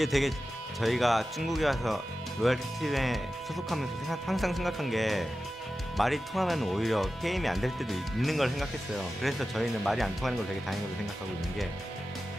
그게 되게 저희가 중국에 와서 로얄티 팀에 소속하면서 생각- 항상 생각한 게 말이 통하면 오히려 게임이 안 될 때도 있는 걸 생각했어요. 그래서 저희는 말이 안 통하는 걸 되게 다행으로 생각하고 있는 게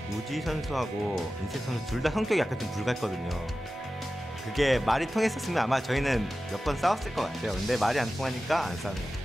우지 선수하고 인세 선수 둘 다 성격이 약간 좀 불같거든요. 그게 말이 통했었으면 아마 저희는 몇 번 싸웠을 것 같아요. 근데 말이 안 통하니까 안 싸우네요.